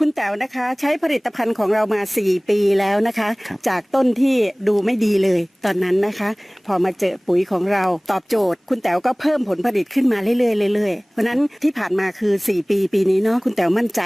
คุณแต๋วนะคะ ใช้ผลิตภัณฑ์ของเรามา 4 ปีแล้วนะคะครับจากต้นที่ดูไม่ดีเลยตอนนั้นนะคะ พอมาเจอปุ๋ยของเราตอบโจทย์ คุณแต๋วก็เพิ่มผลผลิตขึ้นมาเรื่อยๆเรื่อยๆเพราะฉะนั้นที่ผ่านมาคือ 4 ปีปีนี้เนาะคุณแต๋วมั่นใจ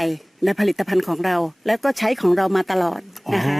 ในผลิตภัณฑ์ของเรา แล้วก็ใช้ของเรามาตลอดอ๋อนะคะ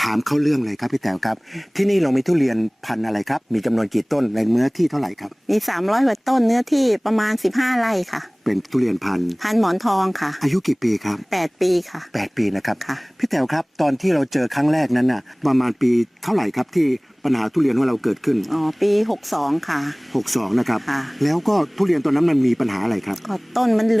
ถามเข้าเรื่องเลยครับพี่แต๋วครับ ที่นี่เรามีทุเรียนพันธุ์อะไรครับ มีจำนวนกี่ต้นในเนื้อที่เท่าไหร่ครับ มี 300กว่าต้นเนื้อที่ประมาณ 15 ไร่ค่ะ เป็นทุเรียนพันธุ์พันหมอนทองค่ะ อายุกี่ปีครับ 8 ปีค่ะ 8 ปีนะครับค่ะ พี่แต๋วครับตอนที่เราเจอครั้งแรกนั้นน่ะประมาณปีเท่าไหร่ครับที่ ปัญหาทุเรียนของเราเกิดขึ้น อ๋อปี 62 ค่ะ 62 นะครับ ค่ะ แล้วก็ทุเรียนตอนนั้นมันมีปัญหาอะไรครับ ก็ต้นมันเห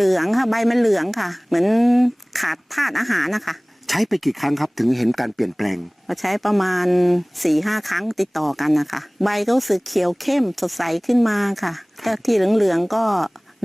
ลืองค่ะ ใบมันเหลืองค่ะ เหมือนขาดธาตุอาหารนะคะใช้ไปกี่ครั้งครับถึงเห็นการเปลี่ยนแปลง ก็ใช้ประมาณ4-5ครั้งติดต่อกันนะคะ ใบก็รู้สึกเขียวเข้มสดใสขึ้นมาค่ะก็ที่เหลืองๆก็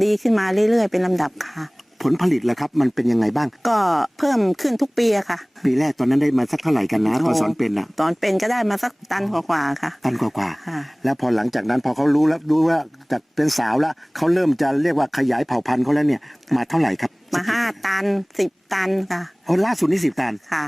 ดีขึ้นมาเรื่อยๆ เป็นลำดับค่ะ ผลผลิตแล้วครับ มันเป็นยังไงบ้าง ก็เพิ่มขึ้นทุกปีอะค่ะ ปีแรกตอนนั้นได้มาสักเท่าไหร่กันนะตอนโอ้สอนเป็นอะ ตอนเป็นก็ได้มาสักตันกว่าๆค่ะ ตันกว่าๆ ค่ะ แล้วพอหลังจากนั้นพอเขารู้แล้วรู้ว่าจากเป็นสาวแล้วเขาเริ่มจะเรียกว่าขยายเผ่าพันธุ์เขาแล้วเนี่ยมาเท่าไหร่ครับมาห้าตันสิบตันค่ะโอ้ล่าสุดนี่สิบตันค่ะ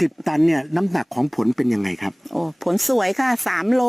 สิบตันเนี่ยน้ำหนักของผลเป็นยังไงครับ โอ้ผลสวยค่ะสามโล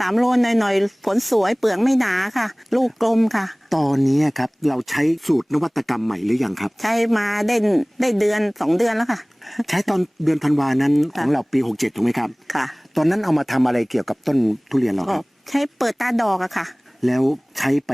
สามโลหน่อยๆ ผลสวยเปลือกไม่หนาค่ะ ลูกกลมค่ะ ตอนนี้ครับเราใช้สูตรนวัตกรรมใหม่หรือยังครับ ใช้มาได้ได้เดือนสองเดือนแล้วค่ะ ใช้ตอนเดือนธันวานั้นขค่ะองเราปี 67 ถูกไหมครับ ค่ะ ตอนนั้นเอามาทำอะไรเกี่ยวกับต้นทุเรียนเราก็ครับ ใช้เปิดตาดอกอะค่ะ แล้วใช้ไป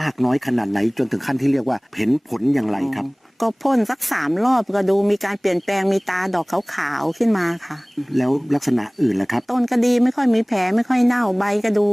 มากน้อยขนาดไหนจนถึงขั้นที่เรียกว่าเห็นผลอย่างไรครับ ก็พ่นสักสามรอบก็ดูมีการเปลี่ยนแปลงมีตาดอกขาวๆขึ้นมาค่ะ แล้วลักษณะอื่นล่ะครับ ต้นก็ดีไม่ค่อยมีแผลไม่ค่อยเน่าใบก็ดู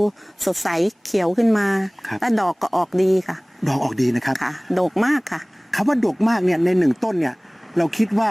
สดใสเขียวขึ้นมาครับแล้วดอกก็ออกดีค่ะดอกออกดีนะครับค่ะดกมากค่ะ คำว่าดกมากเนี่ยในหนึ่งต้นเนี่ยเราคิดว่า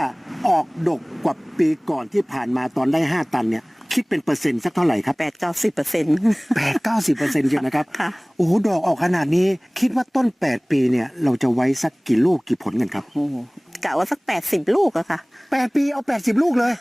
ออกดกกว่าปีก่อนที่ผ่านมาตอนได้ 5 ตันเนี่ย คิดเป็นเปอร์เซ็นต์สักเท่าไหร่ครับแปดเก้าสิบเปอร์เซ็นต์แปดเก้าสิบเปอร์เซ็นต์ใช่ไหมครับค่ะโอ้โหดอกออกขนาดนี้คิดว่าต้น8ปีเนี่ย เราจะไว้สักกี่ลูกกี่ผลกันครับโอ้โหกะว่าสักแปดสิบลูกอะค่ะ8ปีเอา80ลูกเลย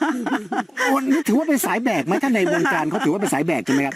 วันนี้ถือว่าเป็นสายแบกไหมถ้าในวงการเขาถือว่าเป็นสายแบกใช่ไหมครับ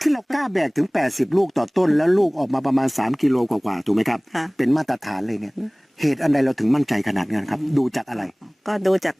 ที่เรากล้าแบกถึง 80 ลูกต่อต้น แล้วลูกออกมาประมาณ 3กิโลกว่าๆถูกไหมครับ ค่ะ เป็นมาตรฐานเลยเนี่ย เหตุอันใดเราถึงมั่นใจขนาดนั้นครับ ดูจากอะไร ก็ดูจาก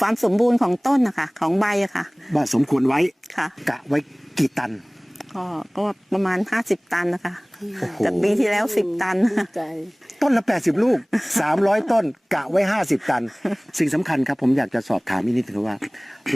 ความสมบูรณ์ของต้นนะคะของใบอะค่ะ ว่าสมควรไว้ค่ะ กะไว้กี่ตัน ก็ก็ประมาณห้าสิบตันนะคะ โอ้โห จากปีที่แล้วสิบตัน ใจ ต้นละ 80 ลูก 300 ต้นกะไว้ 50 ตัน สิ่งสำคัญครับผมอยากจะสอบถามอีกนิดนึงว่า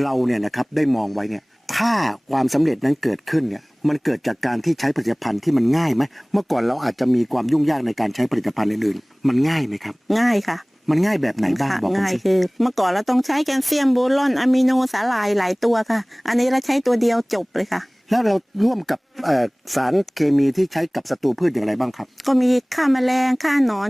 เราเนี่ยนะครับได้มองไว้เนี่ยถ้าความสำเร็จนั้นเกิดขึ้นเนี่ยมันเกิดจากการที่ใช้ผลิตภัณฑ์ที่มันง่ายไหมเมื่อก่อนเราอาจจะมีความยุ่งยากในการใช้ผลิตภัณฑ์อื่นๆมันง่ายไหมครับ ง่ายค่ะ มันง่ายแบบไหนบ้างค่ะบอกผมง่ายสิคือ เมื่อก่อนเราต้องใช้แคลเซียมโบรอนอะมิโนสาลายหลายตัวค่ะ อันนี้เราใช้ตัวเดียวจบเลยค่ะ แล้วเราร่วมกับเอ่อสารเคมีที่ใช้กับศัตรูพืชอย่างไรบ้างครับ ก็มีค่าแมลงค่าหนอน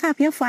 ค่าเพี้ยไฟ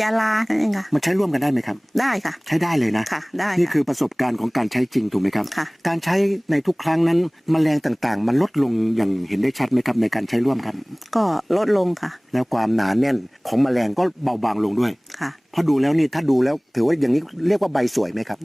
ยาลานั่นเองค่ะ มันใช้ร่วมกันได้ไหมครับ ได้ค่ะ ใช้ได้เลยนะ ค่ะ ได้นี่ค่ะคือประสบการณ์ของการใช้จริงถูกไหมครับ ค่ะ การใช้ในทุกครั้งนั้นมแมลงต่างๆ มันลดลงอย่างเห็นได้ชัดไหมครับในการใช้ร่วมกัน ก็ลดลงค่ะ แล้วความหนาแน่นของแมลงก็เบาบางลงด้วย ค่ะ เพราะดูแล้วนี่ถ้าดูแล้วถือว่าอย่างนี้เรียกว่าใบสวยไหมครับ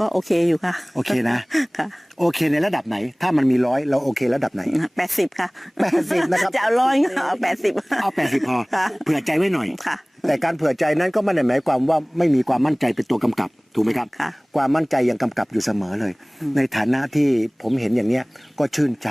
ก็โอเคอยู่ค่ะ โอเคนะ ค่ะ โอเคในระดับไหน ถ้ามันมีร้อยเราโอเคระดับไหนแปดสิบค่ะ80นะครับจะเอาร้อยก็เอาแปดสิบเอาแปดสิบพอค่ะเผื่อใจไว้หน่อยค่ะ แต่การเผื่อใจนั้นก็ไม่ได้หมายความว่าไม่มีความมั่นใจเป็นตัวกำกับถูกไหมครับ ค่ะความมั่นใจยังกำกับอยู่เสมอเลย ในฐานะที่ผมเห็นอย่างเนี้ยก็ชื่นใจ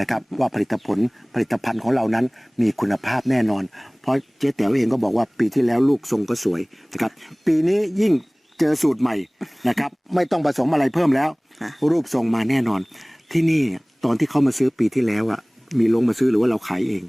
นะครับว่าผลิตผลผลิตภัณฑ์ของเรานั้นมีคุณภาพแน่นอน เพราะเจ๊แต๋วเองก็บอกว่าปีที่แล้วลูกทรงก็สวยนะครับปีนี้ยิ่งเจอสูตรใหม่นะครับไม่ต้องผสมอะไรเพิ่มแล้ว ค่ะ รูปทรงมาแน่นอน ที่นี่ตอนที่เขามาซื้อปีที่แล้วอะมีลงมาซื้อหรือว่าเราขายเอง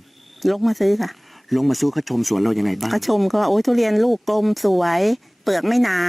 ลงมาซื้อค่ะ ลงมาซื้อเขาชมสวนเรายังไงบ้างก็ชมเขาว่าโอ้ยทุเรียนลูกกลมสวย เปลือกไม่หนา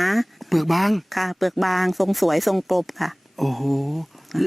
เปลือกบางค่ะ เปลือกบางทรงสวยทรงกลมค่ะ โอ้โห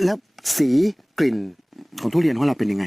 แล้วสีกลิ่นของทุเรียนของเราเป็นยังไง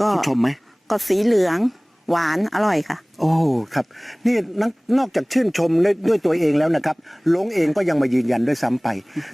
ก็เขาชมไหมก็สีเหลือง หวานอร่อยค่ะ โอ้ครับ นี่นอกนอกจากชื่นชมด้วยด้วยตัวเองแล้วนะครับลงเองก็ยังมายืนยันด้วยซ้ำไป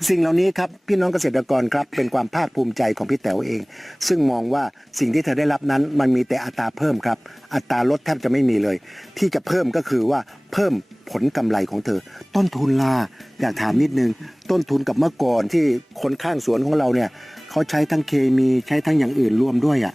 สิ่งเหล่านี้ครับพี่น้องเกษตรกรครับเป็นความภาคภูมิใจของพี่แต๋วเอง ซึ่งมองว่าสิ่งที่เธอได้รับนั้น มันมีแต่อัตราเพิ่มครับ อัตราลดแทบจะไม่มีเลย ที่จะเพิ่มก็คือว่าเพิ่มผลกำไรของเธอ ต้นทุนล่ะอยากถามนิดนึง ต้นทุนกับเมื่อก่อนที่คนข้างสวนของเราเนี่ย เขาใช้ทั้งเคมีใช้ทั้งอย่างอื่นร่วมด้วยอะ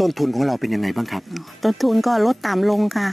ต้นทุนของเราเป็นยังไงบ้างครับ ต้นทุนก็ลดต่ำลงค่ะ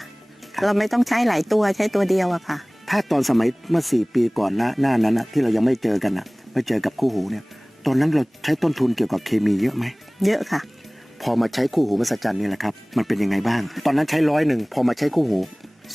ครับเราไม่ต้องใช้หลายตัวใช้ตัวเดียวอะค่ะ ถ้าตอนสมัยเมื่อสี่ปีก่อนหน้าหน้านั้นนะที่เรายังไม่เจอกันนะไม่เจอกับคู่หูเนี่ย ตอนนั้นเราใช้ต้นทุนเกี่ยวกับเคมีเยอะไหมเยอะค่ะ พอมาใช้คู่หูมหัศจรรย์นี่แหละครับมันเป็นยังไงบ้าง ตอนนั้นใช้ร้อยหนึ่งพอมาใช้คู่หู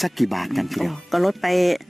สักกี่บาทกันทีเดียวก็ลดไป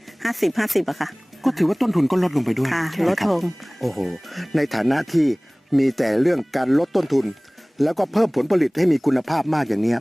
50 50อะค่ะ ก็ถือว่าต้นทุนก็ลดลงไปด้วยค่ะใช่ไหลมดครับลงโอ้โหในฐานะที่ มีแต่เรื่องการลดต้นทุน แล้วก็เพิ่มผลผลิตให้มีคุณภาพมากอย่างนี้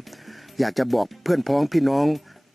อยากจะบอกเพื่อนพ้องพี่น้อง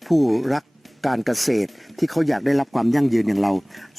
ผู้รักการเกษตรที่เขาอยากได้รับความยั่งยืนอย่างเรา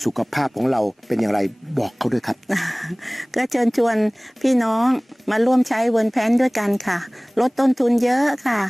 สุขภาพของเราเป็นอย่างไรบอกเขาด้วยครับ ก็เชิญชวนพี่น้องมาร่วมใช้เวิร์นแพนด้วยกันค่ะ ลดต้นทุนเยอะค่ะ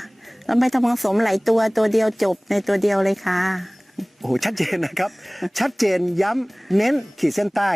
แล้วไม่ต้องผสมหลายตัวตัวเดียวจบในตัวเดียวเลยค่ะ โอ้โหชัดเจนนะครับ ชัดเจนย้ำเน้นขีดเส้นใต้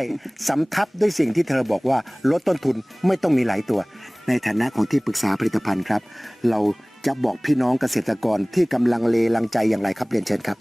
สำทับด้วยสิ่งที่เธอบอกว่าลดต้นทุนไม่ต้องมีหลายตัว ในฐานะของที่ปรึกษาผลิตภัณฑ์ครับ เราจะบอกพี่น้องเกษตรกรที่กำลังเลลังใจอย่างไรครับเรียนเชิญครับ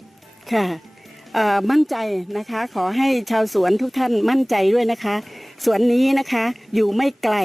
ค่ะมั่นใจนะคะขอให้ชาวสวนทุกท่านมั่นใจด้วยนะคะ สวนนี้นะคะอยู่ไม่ไกล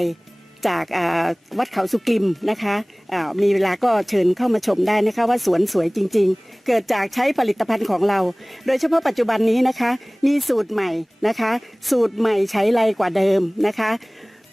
จากอ่าวัดเขาสุกิมนะคะอ่ามีเวลาก็เชิญเข้ามาชมได้นะคะว่าสวนสวยจริง ๆ เกิดจากใช้ผลิตภัณฑ์ของเรา โดยเฉพาะปัจจุบันนี้นะคะ มีสูตรใหม่นะคะ สูตรใหม่ใช้ไรกว่าเดิมนะคะ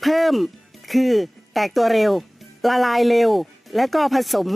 เพิ่มคือแตกตัวเร็ว ละลายเร็ว แล้วก็ผสม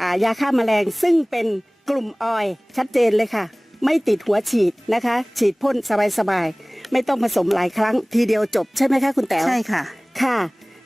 อ่ายาฆ่าแมลงซึ่งเป็นกลุ่มออยล์ชัดเจนเลยค่ะ ไม่ติดหัวฉีดนะคะ ฉีดพ่นสบายๆไม่ต้องผสมหลายครั้งทีเดียวจบใช่ไหมคะคุณแต๋วใช่ค่ะ ค่ะ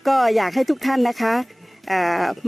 ก็อยากให้ทุกท่านนะคะ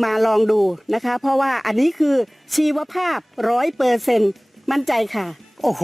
มาลองดูนะคะ เพราะว่าอันนี้คือชีวภาพร้อยเปอร์เซ็นต์มั่นใจค่ะ โอ้โห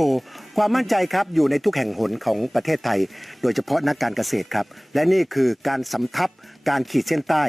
ความมั่นใจครับอยู่ในทุกแห่งหนของประเทศไทย โดยเฉพาะนักการเกษตรครับ และนี่คือการสำทับการขีดเส้นใต้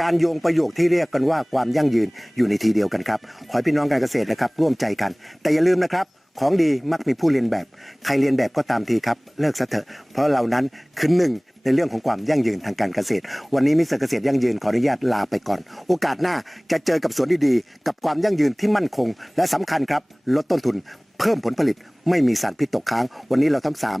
การโยงประโยคที่เรียกกันว่าความยั่งยืนอยู่ในทีเดียวกันครับ ขอให้พี่น้องการเกษตรนะครับร่วมใจกัน แต่อย่าลืมนะครับ ของดีมักมีผู้เรียนแบบ ใครเรียนแบบก็ตามทีครับ เลิกซะเถอะ เพราะเรานั้นคือหนึ่งในเรื่องของความยั่งยืนทางการเกษตร วันนี้มิสเตอร์เกษตรยั่งยืนขออนุญาตลาไปก่อน โอกาสหน้าจะเจอกับสวนดีๆ กับความยั่งยืนที่มั่นคง และสำคัญครับ ลดต้นทุน เพิ่มผลผลิตไม่มีสารพิษตกค้าง วันนี้เราทั้งสาม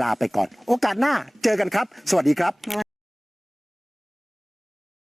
ลาไปก่อน โอกาสหน้าเจอกันครับ สวัสดีครับ